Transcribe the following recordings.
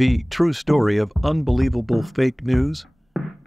the true story of unbelievable fake news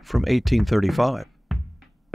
from 1835.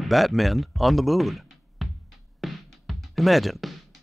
Batmen on the moon. Imagine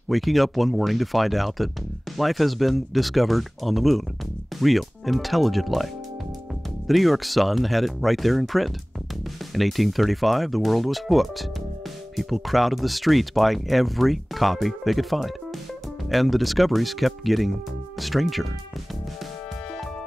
waking up one morning to find out that life has been discovered on the moon. Real, intelligent life. The New York Sun had it right there in print. In 1835, the world was hooked. People crowded the streets buying every copy they could find. And the discoveries kept getting stranger.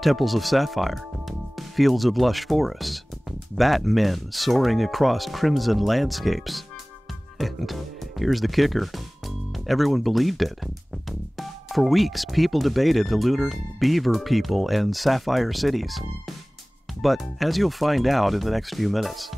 Temples of sapphire, fields of lush forests, batmen soaring across crimson landscapes. And here's the kicker everyone believed it. For weeks, people debated the lunar beaver people and sapphire cities. But as you'll find out in the next few minutes,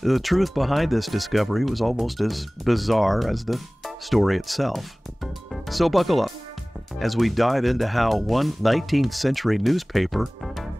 the truth behind this discovery was almost as bizarre as the story itself. So buckle up as we dive into how one 19th century newspaper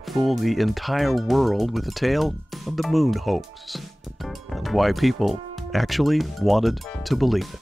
fooled the entire world with the tale of the moon hoax and why people actually wanted to believe it.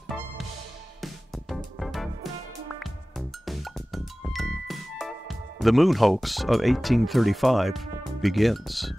The moon hoax of 1835 begins.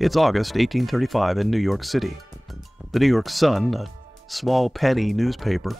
It's August 1835 in New York City. The New York Sun, a small penny newspaper,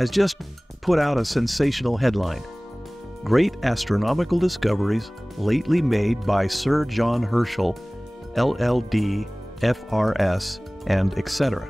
has just put out a sensational headline Great Astronomical Discoveries Lately Made by Sir John Herschel, LLD, FRS, and etc.,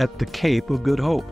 at the Cape of Good Hope.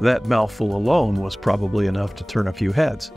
That mouthful alone was probably enough to turn a few heads.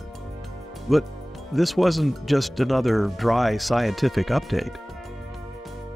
But this wasn't just another dry scientific update.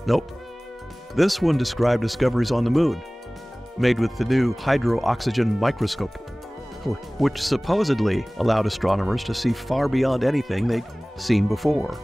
Nope. This one described discoveries on the moon, made with the new hydro-oxygen microscope, which supposedly allowed astronomers to see far beyond anything they'd seen before.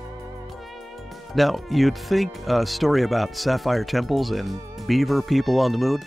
Now, you'd think a story about sapphire temples and beaver people on the moon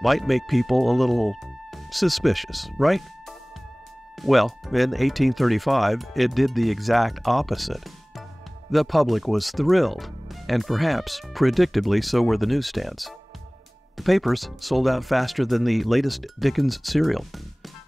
might make people a little suspicious, right? Well, in 1835, it did the exact opposite. The public was thrilled, and perhaps predictably so were the newsstands. The papers sold out faster than the latest Dickens serial,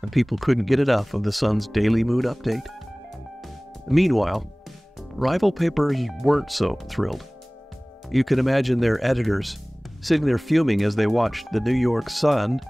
and people couldn't get enough of the Sun's daily mood update. Meanwhile, rival papers weren't so thrilled. You can imagine their editors sitting there fuming as they watched the New York Sun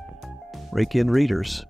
rake in readers.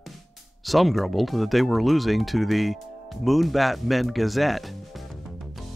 Some grumbled that they were losing to the Moonbat Men Gazette.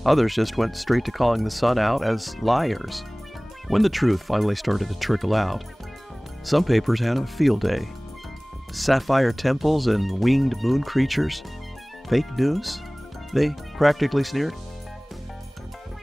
Others just went straight to calling the Sun out as liars. When the truth finally started to trickle out, some papers had a field day. Sapphire temples and winged moon creatures? Fake news? They practically sneered.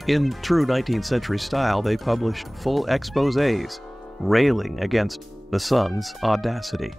In true 19th century style, they published full exposés railing against the sun's audacity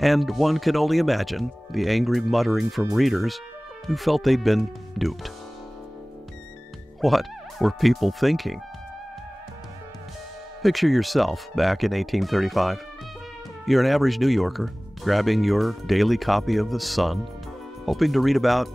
and one can only imagine the angry muttering from readers who felt they'd been duped. What were people thinking? Picture yourself back in 1835. You're an average New Yorker, grabbing your daily copy of The Sun, hoping to read about,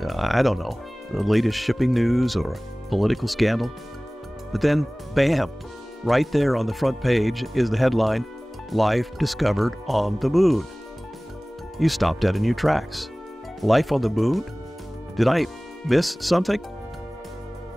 uh, I don't know, the latest shipping news or political scandal. But then, bam, right there on the front page is the headline Life discovered on the moon. You stop dead in your tracks. Life on the moon? Did I miss something?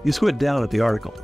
You squint down at the article,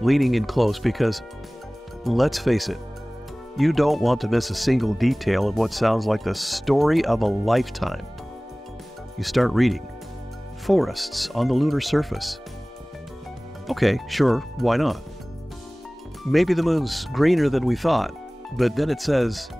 leaning in close because, let's face it, you don't want to miss a single detail of what sounds like the story of a lifetime. You start reading Forests on the lunar surface. Okay, sure, why not? Maybe the moon's greener than we thought, but then it says,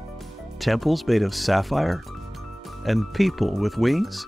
temples made of sapphire and people with wings.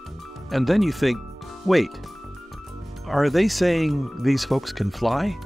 And then you think, wait, are they saying these folks can fly?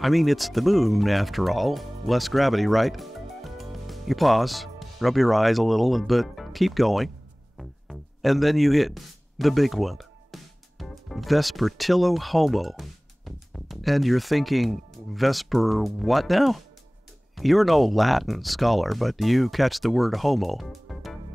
I mean, it's the moon after all, less gravity, right? You pause, rub your eyes a little, but keep going. And then you hit the big one Vespertilio Homo. And you're thinking, Vesper what now? You're no Latin scholar, but you catch the word homo.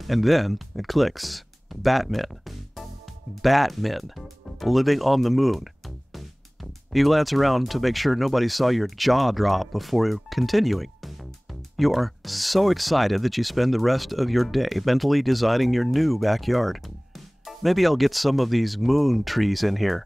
And then it clicks Batman. Batman living on the moon. You glance around to make sure nobody saw your jaw drop before continuing. You are so excited that you spend the rest of your day mentally designing your new backyard. maybe I'll get some of these moon trees in here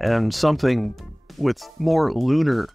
and something with more lunar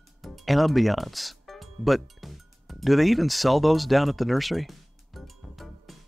ambiance. But do they even sell those down at the nursery?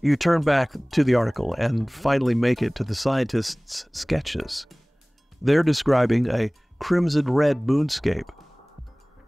You turn back to the article and finally make it to the scientists' sketches. They're describing a crimson red moonscape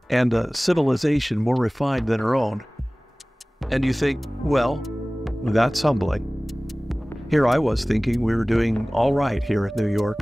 and a civilization more refined than our own. And you think, well, that's humbling. Here I was thinking we were doing all right here at New York.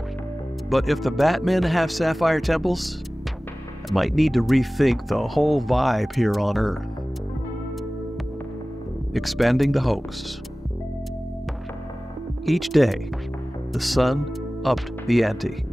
But if the Batmen have sapphire temples, I might need to rethink the whole vibe here on Earth. Expanding the hoax. Each day, the sun upped the ante.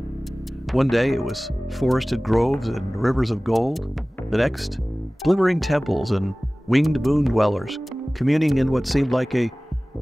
One day it was forested groves and rivers of gold. The next, glimmering temples and winged moon dwellers communing in what seemed like a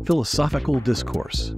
philosophical discourse.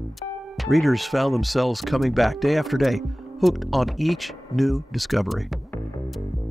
Readers found themselves coming back day after day, hooked on each new discovery.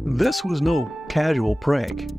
This was no casual prank.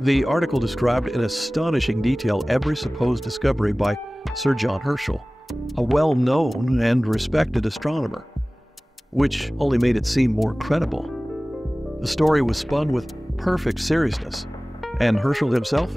The article described in astonishing detail every supposed discovery by Sir John Herschel, a well known and respected astronomer, which only made it seem more credible. The story was spun with perfect seriousness, and Herschel himself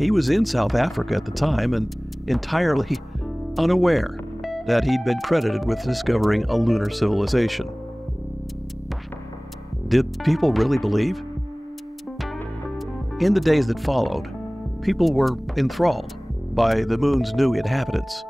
he was in South Africa at the time and entirely unaware that he'd been credited with discovering a lunar civilization. Did people really believe? In the days that followed, people were enthralled by the moon's new inhabitants.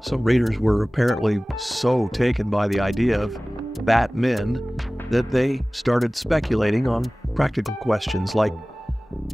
Some readers were apparently so taken by the idea of Batmen that they started speculating on practical questions like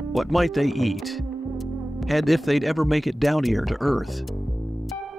what might they eat and if they'd ever make it down here to Earth.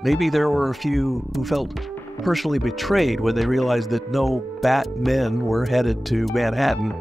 Maybe there were a few who felt personally betrayed when they realized that no Batmen were headed to Manhattan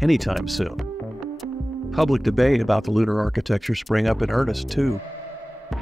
anytime soon. Public debate about the lunar architecture sprang up in earnest, too.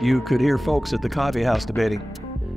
You could hear folks at the coffee house debating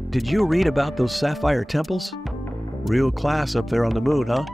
Did you read about those sapphire temples? Real class up there on the moon, huh?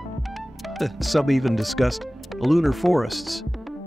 Some even discussed lunar forests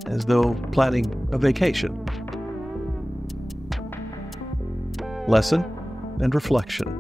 as though planning a vacation. lesson, and reflection.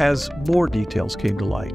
As more details came to light,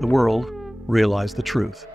the world realized the truth.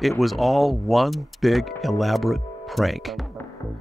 It was all one big, elaborate prank.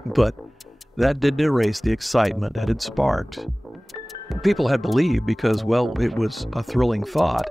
But that didn't erase the excitement that had sparked. People had believed because, well, it was a thrilling thought.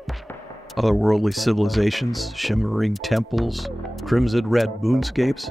Otherworldly civilizations, shimmering temples, crimson red moonscapes,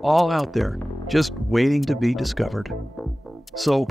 all out there, just waiting to be discovered. So,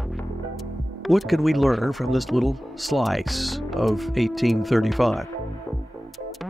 what can we learn from this little slice of 1835?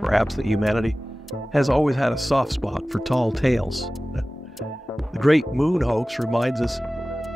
Perhaps that humanity has always had a soft spot for tall tales. Great moon hoax reminds us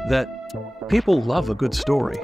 that people love a good story,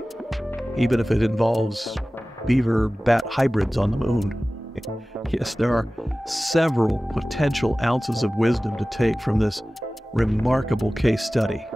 even if it involves beaver bat hybrids on the moon. yes, there are several potential ounces of wisdom to take from this remarkable case study.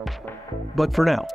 But for now,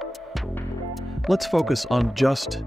let's focus on just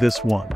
this one.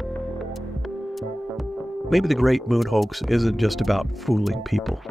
Maybe the Great Moon Hoax isn't just about fooling people.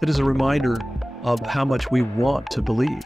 It is a reminder of how much we want to believe.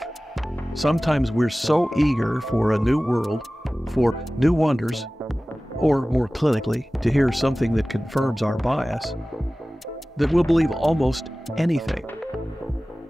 Sometimes we're so eager for a new world, for new wonders, or more clinically, to hear something that confirms our bias, that we'll believe almost anything.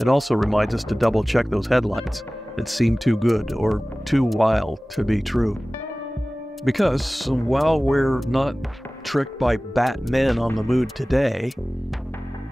It also reminds us to double check those headlines that seem too good or too wild to be true. Because while we're not tricked by Batman on the mood today,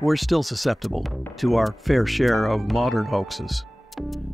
we're still susceptible to our fair share of modern hoaxes.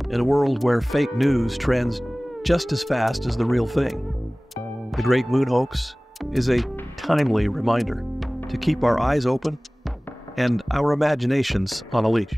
In a world where fake news trends just as fast as the real thing, the Great Moon Hoax is a timely reminder to keep our eyes open and our imaginations on a leash.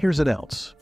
Here's an ounce.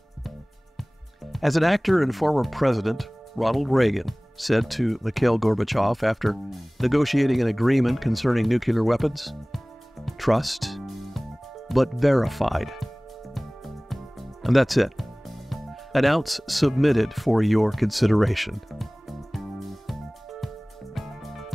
As an actor and former president, Ronald Reagan said to Mikhail Gorbachev after negotiating an agreement concerning nuclear weapons trust, but verified. And that's it. An ounce submitted for your consideration.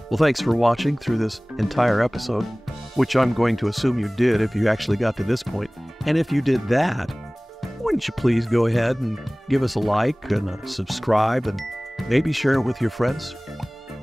Well, thanks for watching through this entire episode, which I'm going to assume you did if you actually got to this point. And if you did that, wouldn't you please go ahead and give us a like and a subscribe and maybe share it with your friends?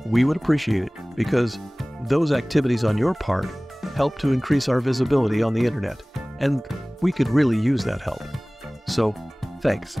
We would appreciate it because those activities on your part help to increase our visibility on the internet, and we could really use that help. So, thanks.